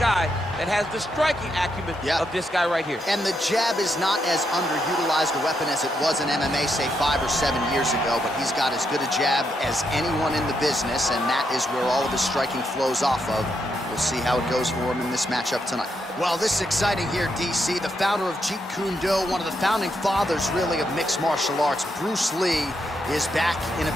guy that has the striking acumen Yep. of this guy right here. And the jab is not as underutilized a weapon as it was in MMA, say, five or seven years ago, but he's got as good a jab as anyone in the business, and that is where all of his striking flows off of. We'll see how it goes for him in this matchup tonight. Well, this is exciting here, DC. The founder of Jeet Kune Do, one of the founding fathers, really, of mixed martial arts, Bruce Lee, is back in a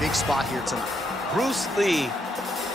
big spot here tonight. Bruce Lee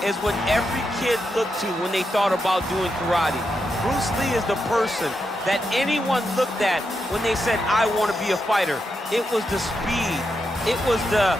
is what every kid looked to when they thought about doing karate. Bruce Lee is the person that anyone looked at when they said, I want to be a fighter. It was the speed. It was the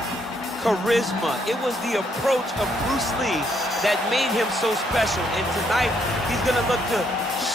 charisma. It was the approach of Bruce Lee that made him so special. And tonight, he's going to look to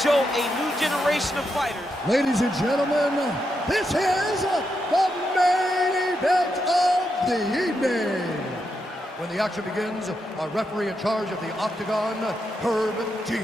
show a new generation of fighters. Ladies and gentlemen, this is the main event of the evening. When the action begins, our referee in charge of the Octagon, Herb Dean.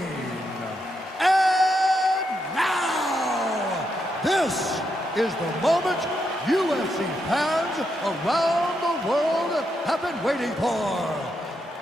And now, this is the moment UFC fans around the world have been waiting for.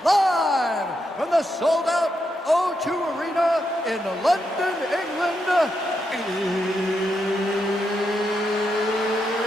Live from the sold-out O2 Arena in London, England,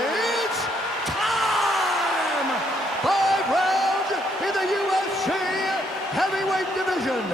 it's time! Five rounds in the UFC heavyweight division.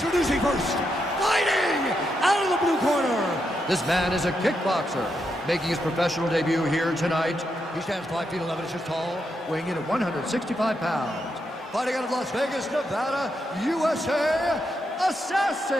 Introducing first, fighting out of the blue corner. This man is a kickboxer, making his professional debut here tonight. He stands 5 feet 11 inches tall, weighing in at 165 pounds. Fighting out of Las Vegas, Nevada, USA, Assassin.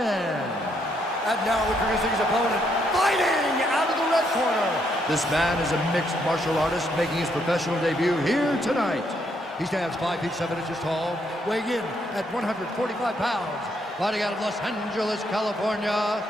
And now introducing his opponent, fighting out of the red corner. This man is a mixed martial artist making his professional debut here tonight. He stands 5 feet 7 inches tall, weighing in at 145 pounds. Fighting out of Los Angeles, California,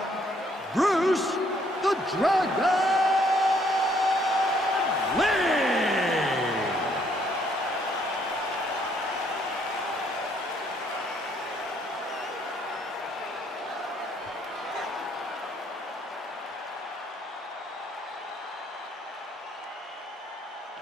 Bruce the Dragon Lee.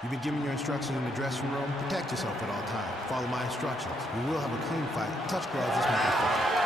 You've been given your instructions in the dressing room. Protect yourself at all times. Follow my instructions. We will have a clean fight. Touch gloves official.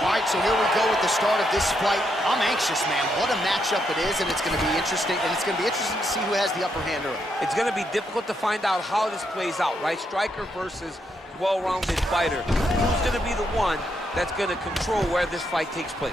All right, so here we go with the start of this fight. I'm anxious, man. What a matchup it is, and it's going to be interesting. And it's going to be interesting to see who has the upper hand early. It's going to be difficult to find out how this plays out, right? Striker versus well-rounded fighter. Who's going to be the one that's going to control where this fight takes place?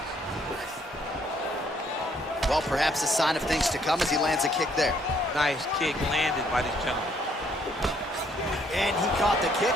Well, perhaps a sign of things to come as he lands a kick there. Nice kick landed by this gentleman. And he caught the kick.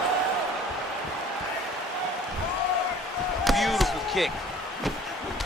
Beautiful kick.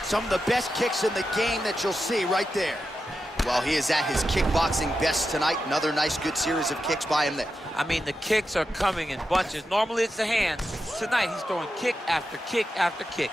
Some of the best kicks in the game that you'll see right there. Well, he is at his kickboxing best tonight. Another nice, good series of kicks by him there. I mean, the kicks are coming in bunches. Normally it's the hands. Tonight he's throwing kick after kick after kick.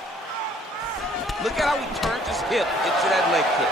Look at how he turns his hip into that leg kick.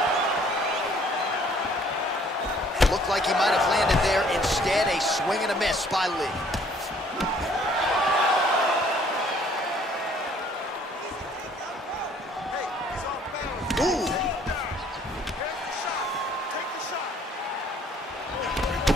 Looked like he might have landed there. Instead, a swing and a miss by Lee. Ooh,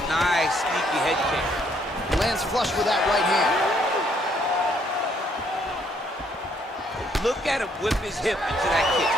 Nice, sneaky head kick. lands flush with that right hand. Look at him whip his hip into that kick.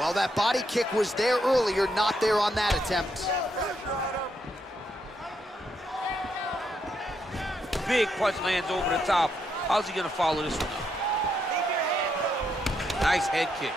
While that body kick was there earlier, not there on that attempt. Big punch lands over the top. How's he gonna follow this one up? Nice head kick.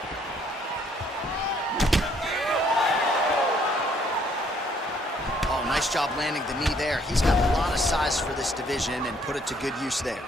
Oh, nice job landing the knee there. He's got a lot of size for this division and put it to good use there.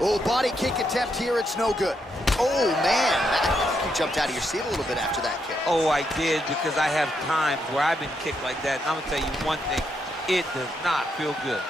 Oh, body kick attempt here. It's no good. Oh, man. That, you jumped out of your seat a little bit after that kick. Oh, I did because I have times where I've been kicked like that. And I'm gonna tell you one thing, it does not feel good.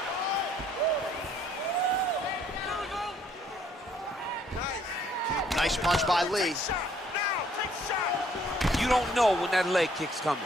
Nice punch by Lee. You don't know when that leg kick's coming.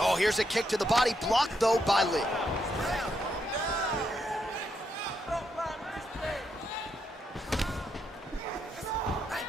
Oh, here's a kick to the body, blocked though by Lee.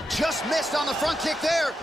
Just missed on the front kick there.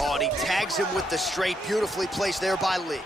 Oh, and he tags him with the straight. Beautifully placed there by Lee.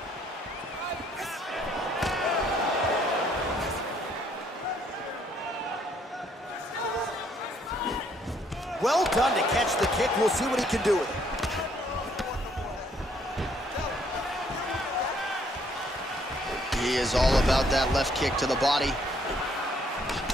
Catch the kick. We'll see what he can do with it. He is all about that left kick to the body.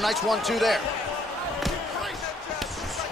Nice one-two there.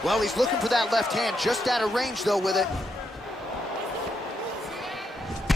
Well, he's looking for that left hand, just out of range, though, with it.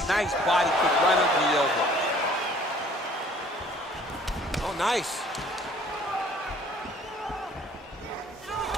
Nice body kick right under the elbow. Oh, nice.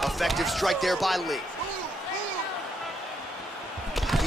Effective strike there by Lee.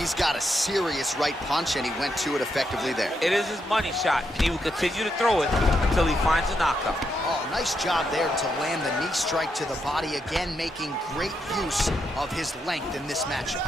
He's got a serious right punch, and he went to it effectively there. It is his money shot, and he will continue to throw it until he finds a knockout. Oh, nice job there to land the knee strike to the body, again making great use of his length in this matchup.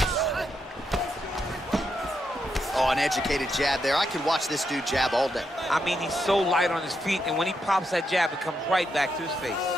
Oh, an educated jab there. I could watch this dude jab all day. I mean, he's so light on his feet, and when he pops that jab, it comes right back to his face.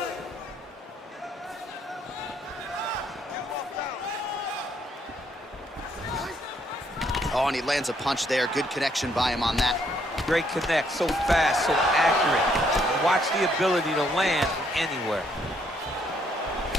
Oh, and he lands a punch there. Good connection by him on that. Great connect, so fast, so accurate. Watch the ability to land from anywhere.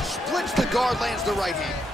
Splits the guard, lands the right hand.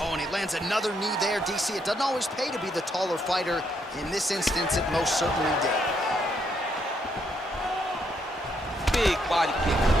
Oh, and he lands another knee there, DC. It doesn't always pay to be the taller fighter. In this instance, it most certainly did. Big body kick.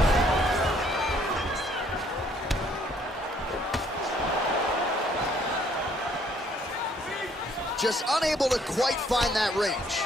Just unable to quite find that range.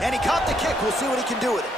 And he caught the kick. We'll see what he can do with it.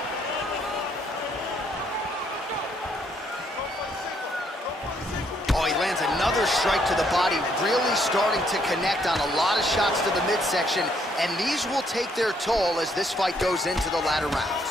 Oh, he lands another strike to the body, really starting to connect on a lot of shots to the midsection, and these will take their toll as this fight goes into the latter rounds.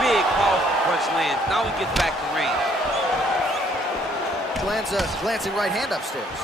Big, powerful punch lands. Now he gets back to range. Lands a glancing right hand upstairs.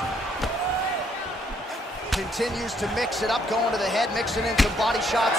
Continues to mix it up, going to the head, mixing in some body shots.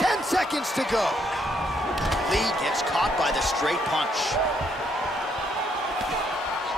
10 seconds to go. Lee gets caught by the straight punch.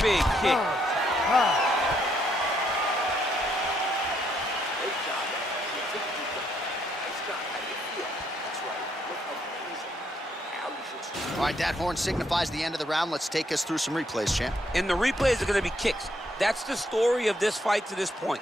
Big kick. Oh, oh. All right, that horn signifies the end of the round. Let's take us through some replays, champ. And the replays are going to be kicks. That's the story of this fight to this point.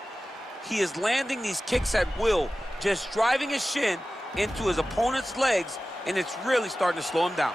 He is landing these kicks at will, just driving his shin into his opponent's legs, and it's really starting to slow him down.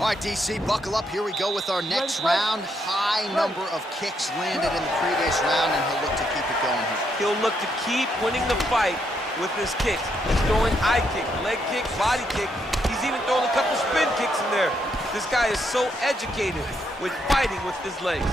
All right, DC, buckle up. Here we go with our next round. High number of kicks landed in the previous round, and he'll look to keep it going here. He'll look to keep winning the fight with his kicks. He's throwing eye kick, leg kick, body kick. He's even throwing a couple spin kicks in there. This guy is so educated with fighting with his legs.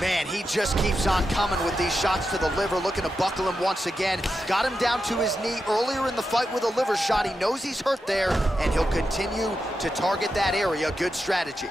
Man, he just keeps on coming with these shots to the liver, looking to buckle him once again. Got him down to his knee earlier in the fight with a liver shot. He knows he's hurt there, and he'll continue to target that area. Good strategy.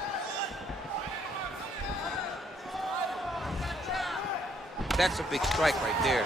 That's a big strike right there.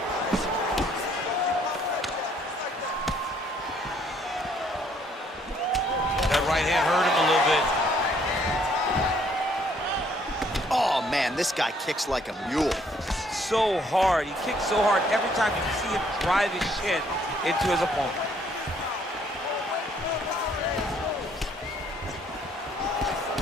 That right hand hurt him a little bit. Oh, man, this guy kicks like a mule. So hard. He kicks so hard every time you see him drive his shin into his opponent.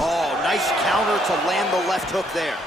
Oh, nice counter to land the left hook there.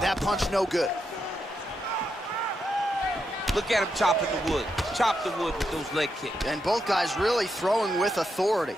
That punch no good. Look at him chopping the wood. Chop the wood with those leg kicks. And both guys really throwing with authority.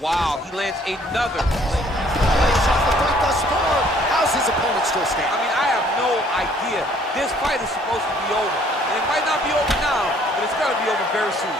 Wow, he lands another. Lays off the front thus far. How's his opponent still standing? I mean, I have no idea. This fight is supposed to be over. And it might not be over now, but it's gonna be over very soon.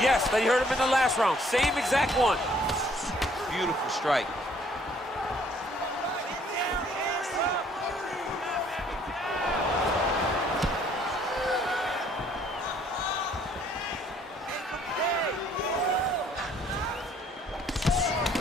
Yes, they heard him in the last round. Same exact one. Beautiful strike.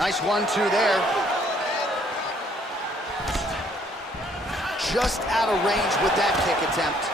Nice one-two there. Just out of range with that kick attempt.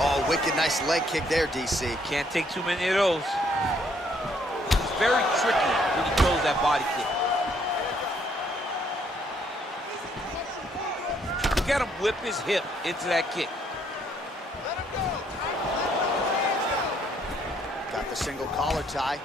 Oh, wicked nice leg kick there, DC. Can't take too many of those. It's very tricky when he throws that body kick. Look at him whip his hip into that kick. Got the single collar tie.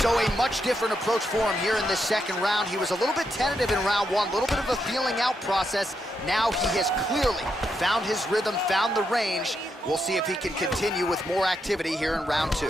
So a much different approach for him here in this second round. He was a little bit tentative in round one, a little bit of a feeling out process. Now he has clearly found his rhythm, found the range. We'll see if he can continue with more activity here in round two.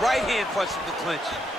Right hand punch from the clinch.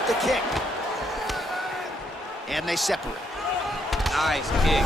Caught the kick. And they separate. Nice kick.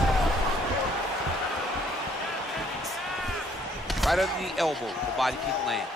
Right under the elbow, the body kick lands.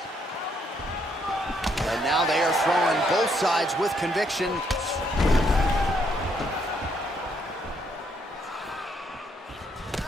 And now they are throwing both sides with conviction.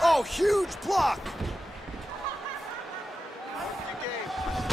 Oh, huge block.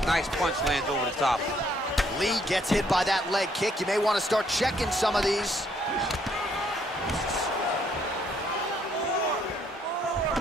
Nice punch lands over the top. Lee gets hit by that leg kick. You may want to start checking some of these.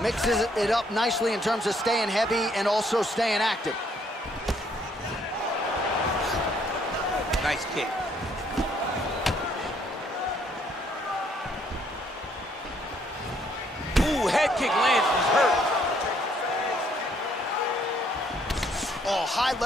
Mixes it up nicely in terms of staying heavy and also staying active. Nice kick. Ooh, head kick lands, he's hurt.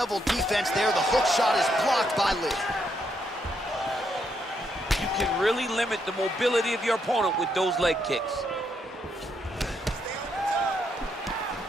High-level defense there. The hook shot is blocked by Lee. You can really limit the mobility of your opponent with those leg kicks.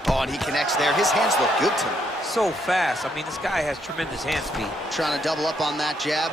Oh, and he connects there. His hands look good to me. So fast. I mean, this guy has tremendous hand speed. Trying to double up on that jab.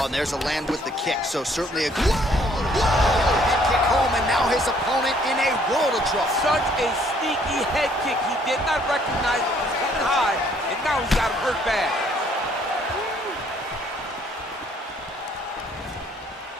Oh, and there's a land with the kick, so certainly a good head kick home, and now his opponent in a world of trouble. Such a sneaky head kick. He did not recognize it was coming high, and now he's got him hurt bad.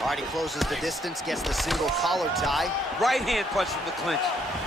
All right, he closes the distance, gets the single collar tie. Right hand punch from the clinch.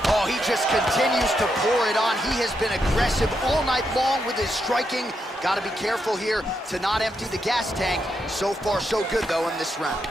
Oh, he just continues to pour it on. He has been aggressive all night long with his striking. Got to be careful here to not empty the gas tank. So far, so good, though, in this round.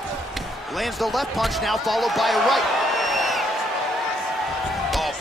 Lands the left punch now, followed by a right.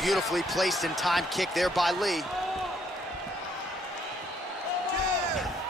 Beautifully placed and timed kick there by Lee.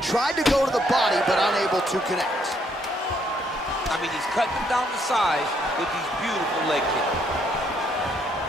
Tried to go to the body, but unable to connect. I mean, he's cutting him down the sides with these beautiful leg kicks.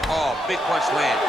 Oh, big punch land.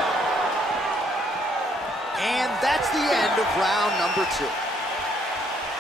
And that's the end of round number two.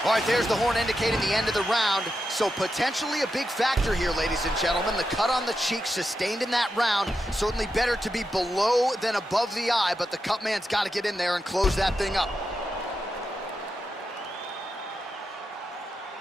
All right, there's the horn indicating the end of the round. So potentially a big factor here, ladies and gentlemen. The cut on the cheek sustained in that round. Certainly better to be below than above the eye, but the cut man's got to get in there and close that thing up.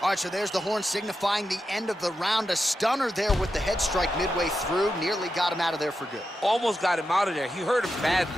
All right, so there's the horn signifying the end of the round. A stunner there with the head strike midway through. Nearly got him out of there for good. Almost got him out of there. He hurt him badly.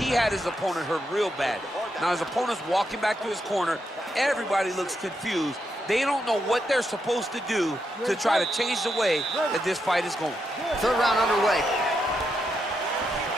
He had his opponent hurt real bad. Now his opponent's walking back to his corner. Everybody looks confused. They don't know what they're supposed to do to try to change the way that this fight is going. Third round underway.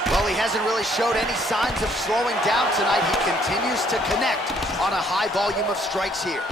Well, he hasn't really showed any signs of slowing down tonight. He continues to connect on a high volume of strikes here.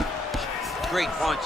Great punch.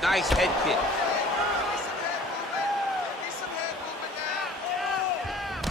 Nice head kick.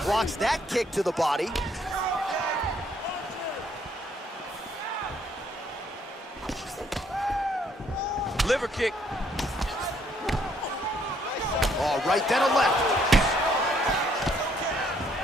Blocks that kick to the body. Liver kick. All right, then a left.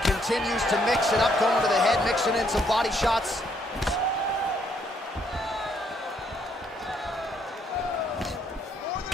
Continues to mix it up, going to the head, mixing in some body shots.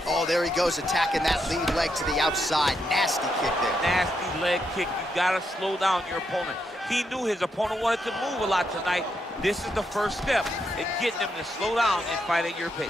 Oh, there he goes, attacking that lead leg to the outside. Nasty kick there. Nasty leg kick. You gotta slow down your opponent. He knew his opponent wanted to move a lot tonight. This is the first step in getting him to slow down and fight at your pace.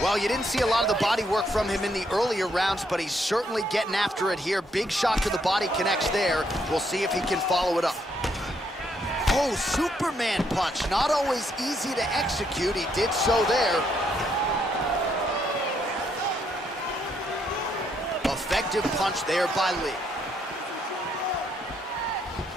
Well, you didn't see a lot of the body work from him in the earlier rounds, but he's certainly getting after it here. Big shot to the body connects there. We'll see if he can follow it up. Oh, Superman punch. Not always easy to execute. He did so there. Effective punch there by Lee.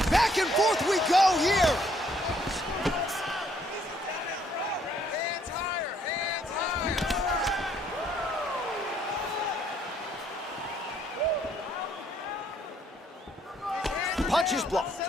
Back and forth we go here. Blocked.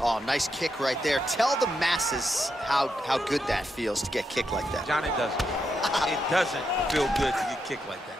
Oh, nice kick right there. Tell the masses how, how good that feels to get kicked like that. John, it doesn't. it doesn't feel good to get kicked like that.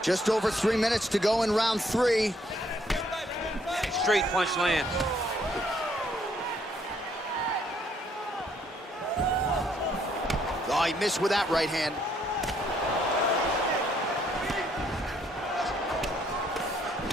Just over three minutes to go in round three. Straight punch lands. Oh, he missed with that right hand.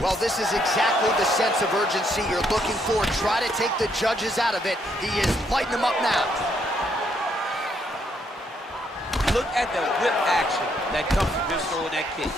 Well, this is exactly the sense of urgency you're looking for. Try to take the judges out of it. He is lighting them up now. Look at the whip action that comes from him throwing that kick.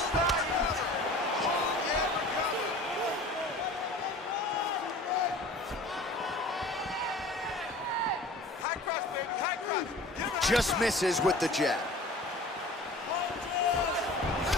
Just misses with the jab.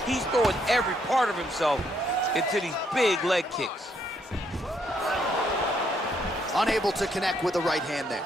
He's throwing every part of himself into these big leg kicks. Unable to connect with the right hand there.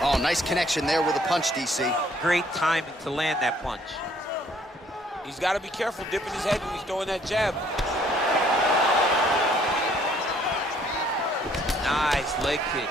Oh, nice connection there with a punch, DC. Great timing to land that punch. He's got to be careful dipping his head when he's throwing that jab. Nice leg kick.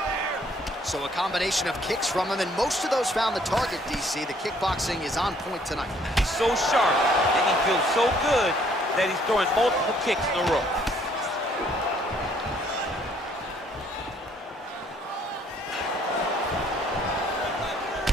So a combination of kicks from him, and most of those found the target, DC. The kickboxing is on point tonight. He's so sharp, and he feels so good that he's throwing multiple kicks in a row.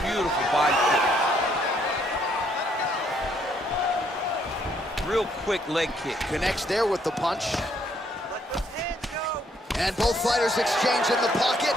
Beautiful body kick. Real quick leg kick. Connects there with the punch. And both fighters exchange in the pocket.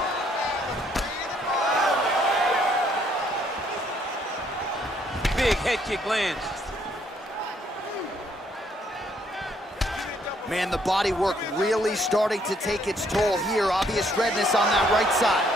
Big head kick lands. Man, the body work really starting to take its toll here. Obvious redness on that right side.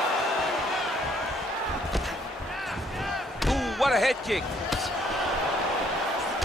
Ooh, what a head kick.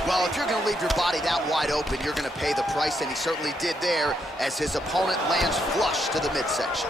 Well, if you're going to leave your body that wide open, you're going to pay the price, and he certainly did there as his opponent lands flush to the midsection.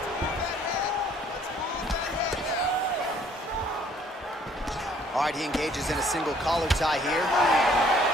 All right, he engages in a single collar tie here.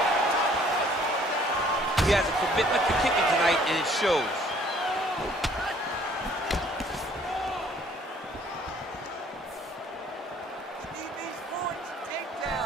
He has a commitment to kicking tonight, and it shows.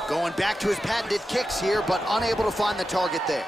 Going back to his patented kicks here, but unable to find the target there.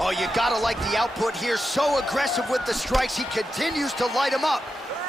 Oh, you gotta like the output here. So aggressive with the strikes. He continues to light him up.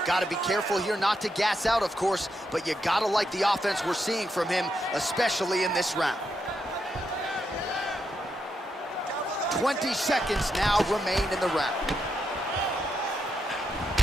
Gotta be careful here not to gas out, of course, but you gotta like the offense we're seeing from him, especially in this round. 20 seconds now remain in the round.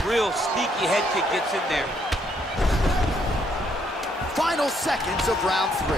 Real sneaky head kick gets in there. Final seconds of round three.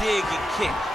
Dig and kick.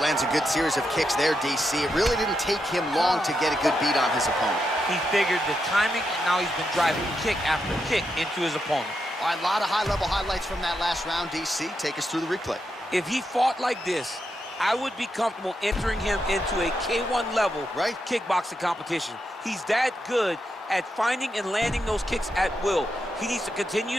Well, lands a good series of kicks there, DC. It really didn't take him long to get a good beat on his opponent. He figured the timing, and now he's been driving kick after kick into his opponent. All right, a lot of high-level highlights from that last round, DC. Take us through the replay. If he fought like this, I would be comfortable entering him into a K1 level Right. kickboxing competition. He's that good at finding and landing those kicks at will. He needs to continue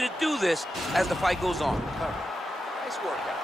to do this as the fight goes on. Nice workout.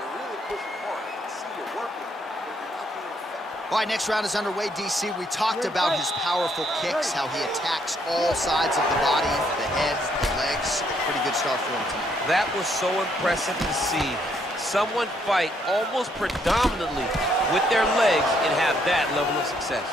You're really pushing hard. I can see you're working, but you're not being effective. All right, next round is underway, DC. We talked about his powerful kicks, how he attacks all sides of the body, the head, the legs. Pretty good start for him tonight. That was so impressive to see. Someone fight almost predominantly with their legs and have that level of success.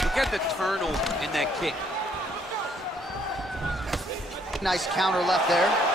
Look at the turnover in that kick. Nice counter left there.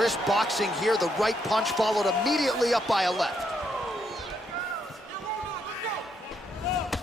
Chris boxing here. The right punch followed immediately up by a left.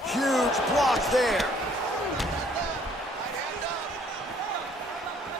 Huge block there.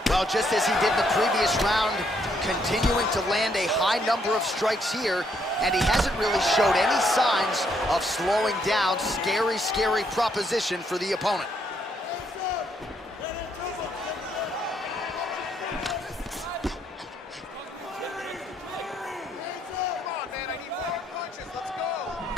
Well, just as he did in the previous round, continuing to land a high number of strikes here, and he hasn't really showed any signs of slowing down. Scary, scary proposition for the opponent.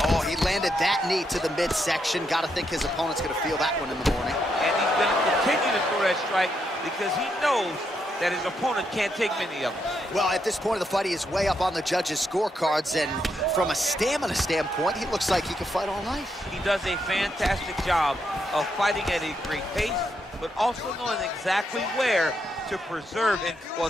Oh, he landed that knee to the midsection. Got to think his opponent's going to feel that one in the morning. And he's going to continue to throw that strike because he knows that his opponent can't take many of them. Well, at this point of the fight, he is way up on the judges' scorecards, and from a stamina standpoint, he looks like he can fight all night. He does a fantastic job of fighting at a great pace, but also knowing exactly where to preserve and, well,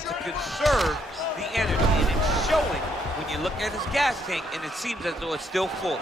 to conserve the energy. And it's showing when you look at his gas tank, and it seems as though it's still full.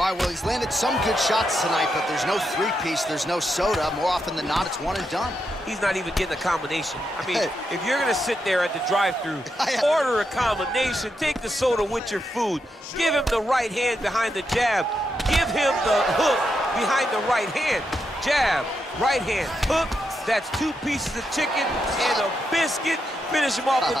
All right, well, he's landed some good shots tonight, but there's no three-piece, there's no soda. More often than not, it's one and done. He's not even getting a combination. I mean, if you're gonna sit there at the drive-through, order a combination, take the soda with your food, give him the right hand behind the jab, give him the hook behind the right hand, jab, right hand, hook, that's two pieces of chicken and a biscuit, finish him off with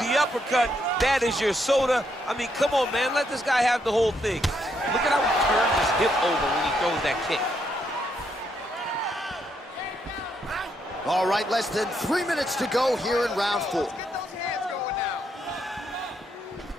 the uppercut, that is your soda. I mean, come on, man, let this guy have the whole thing. Look at how he turns his hip over when he throws that kick. All right, less than three minutes to go here in round four.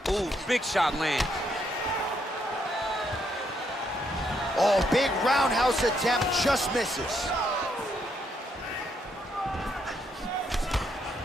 Ooh, big shot lands. Oh, big roundhouse attempt just misses.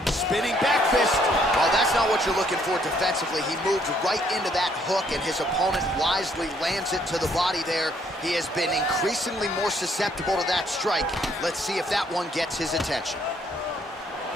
Spinning back fist. That's not what you're looking for defensively. He moved right into that hook, and his opponent wisely lands it to the body there. He has been increasingly more susceptible to that strike. Let's see if that one gets his attention.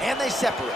And they separate.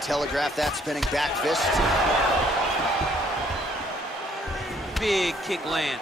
Telegraph that spinning back fist. Big kick lands.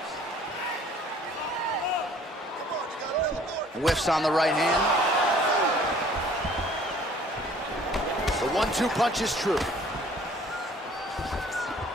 Whiffs on the right hand. One-two punch is true.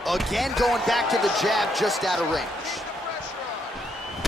Again, going back to the jab just out of range.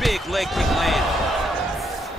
Big leg kick lands.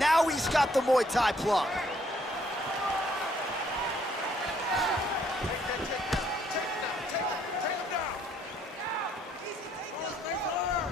Now he's got the Muay Thai plum.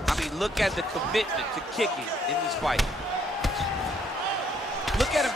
I mean, look at the commitment to kicking in this fight.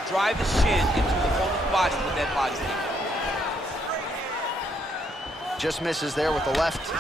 Him drive his shin into the opponent's body with that body kick. Just misses there with the left.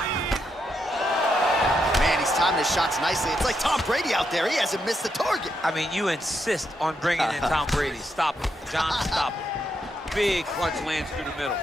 Man, he's timing his shots nicely. It's like Tom Brady out there. He hasn't missed the target. I mean, you insist on bringing in Tom Brady. Stop it. John, stop it. Big punch lands through the middle.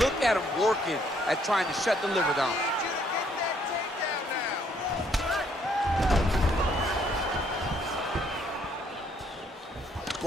Look at him working at trying to shut the liver down.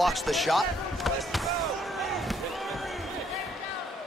Blocks the shot.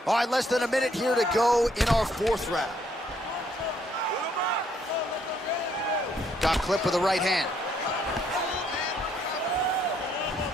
All right, less than a minute here to go in our fourth round. Got clip with the right hand.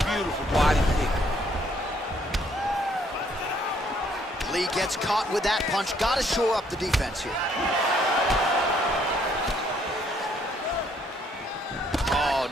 Beautiful body kick. Lee gets caught with that punch. Got to shore up the defense here.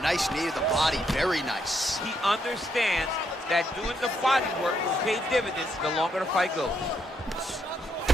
Nice knee to the body. Very nice. He understands that doing the body work will pay dividends the longer the fight goes.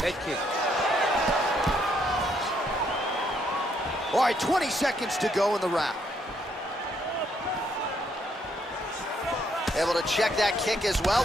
Head kick. All right, 20 seconds to go in the round. Able to check that kick as well.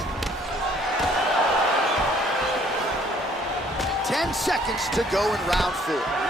10 seconds to go in round four.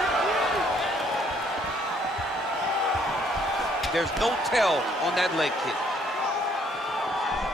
There's no tell on that leg kick.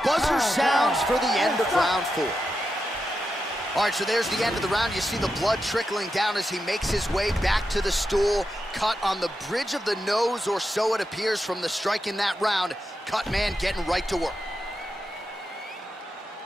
Buzzer sounds for the end of round four. All right, so there's the end of the round. You see the blood trickling down as he makes his way back to the stool. Cut on the bridge of the nose, or so it appears from the strike in that round. Cut man getting right to work.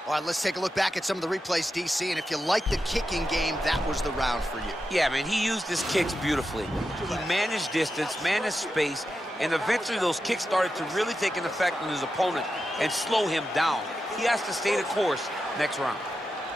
All right, let's take a look back at some of the replays, DC. And if you like the kicking game, that was the round for you. Yeah, man, he used his kicks beautifully. He managed distance, managed space, and eventually those kicks started to really take an effect on his opponent and slow him down. He has to stay the course next round.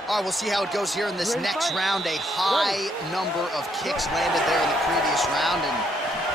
All right, we'll see how it goes here in this next round. A high number of kicks landed there in the previous round, and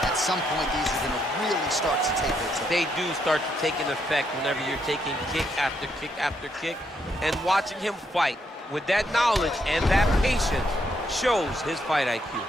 at some point, these are going to really start to take their toll. They do start to take an effect whenever you're taking kick after kick after kick. And watching him fight with that knowledge and that patience shows his fight IQ.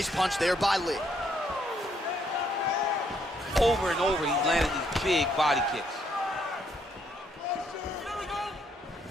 Nice punch there by Lee. Over and over, he's landing these big body kicks.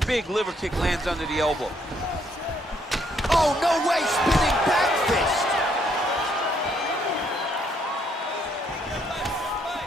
Big liver kick lands under the elbow. Oh, no way, spinning back fist.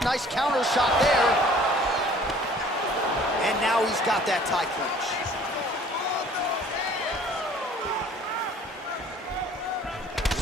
Nice counter shot there. And now he's got that tie clinch.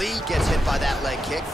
Lee gets hit by that leg kick.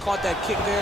Caught that kick there.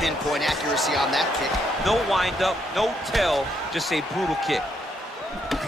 Pinpoint accuracy on that kick. No windup, no tell, just a brutal kick.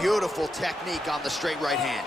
Beautiful technique on the straight right hand.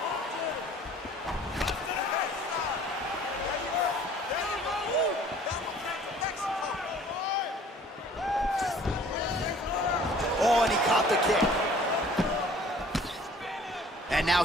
Oh, and he caught the kick.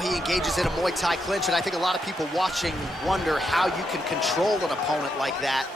He engages in a Muay Thai clinch, and I think a lot of people watching wonder how you can control an opponent like that.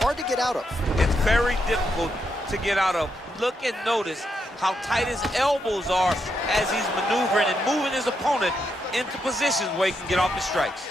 Hard to get out of. It's very difficult to get out of. Look and notice how tight his elbows are as he's maneuvering and moving his opponent into positions where he can get off the strikes.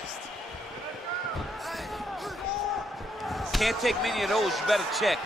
Can't take many of those, you better check.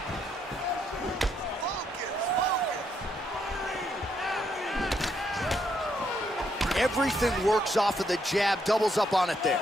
Everything works off of the jab, doubles up on it there.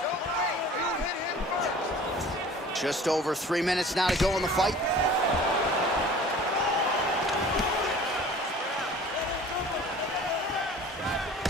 Just over three minutes now to go in the fight.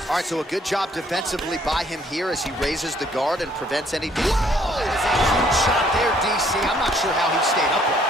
All right, so a good job defensively by him here as he raises the guard and prevents any... Whoa! That is a huge shot there, DC. I'm not sure how he stayed up it.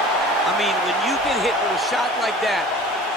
I mean, when you get hit with a shot like that,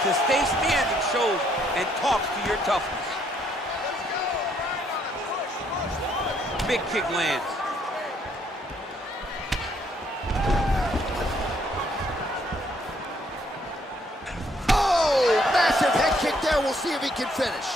to stay standing shows and talks to your toughness. Big kick lands. Oh, massive head kick there. We'll see if he can finish.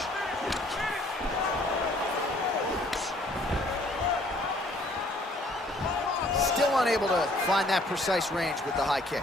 Still unable to find that precise range with the high kick.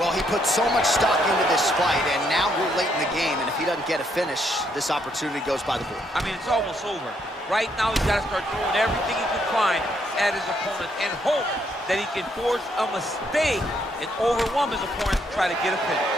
Well, he put so much stock into this fight, and now we're late in the game, and if he doesn't get a finish, this opportunity goes by the board. I mean, it's almost over. Right now, he's got to start throwing everything he can find at his opponent and hope that he can force a mistake and overwhelm his opponent to try to get a finish.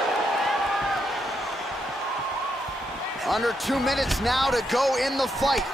Under two minutes now to go in the fight.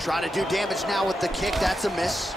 Trying to do damage now with the kick. That's a miss.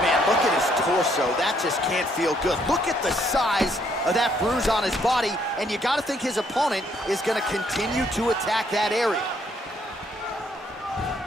Man, look at his torso. That just can't feel good. Look at the size of that bruise on his body, and you got to think his opponent is going to continue to attack that area.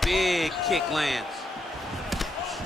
Big kick lands.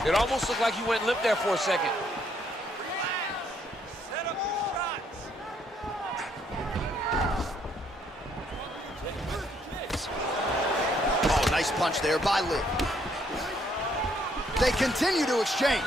It almost looked like he went limp there for a second. Oh, nice punch there by Lee. They continue to exchange.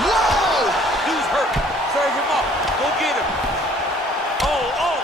Whoa! Dude's hurt. Serve him up. Go get him. Oh, oh.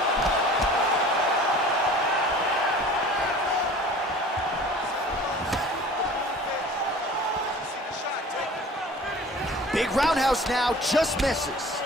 Big roundhouse now, just misses.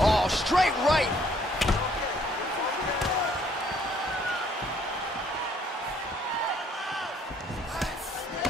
Oh, straight right.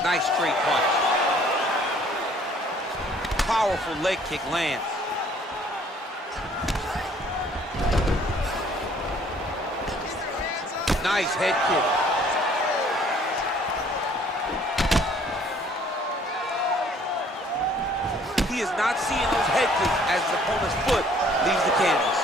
Nice straight punch. Powerful leg kick lands. Nice head kick. He is not seeing those head kicks as his opponent's foot leaves the canvas.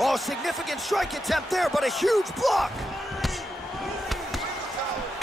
Oh, significant strike attempt there, but a huge block.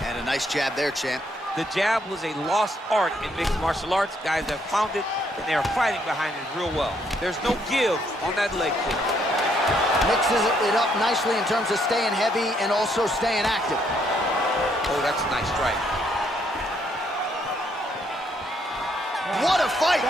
And a nice jab there, champ. The jab was a lost art in mixed martial arts. Guys have found it, and they are fighting behind it real well. There's no give on that leg kick. Mixes it up nicely in terms of staying heavy and also staying active. Oh, that's a nice strike. What a fight!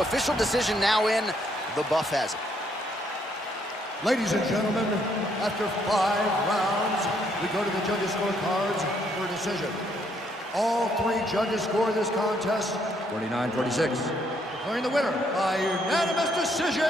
Official decision now in. The buff has it. Ladies and gentlemen, after five rounds, we go to the judges' scorecards for a decision. All three judges score this contest 49-46. Declaring the winner by unanimous decision,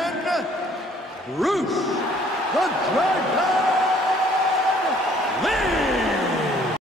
Bruce the Dragon Lee!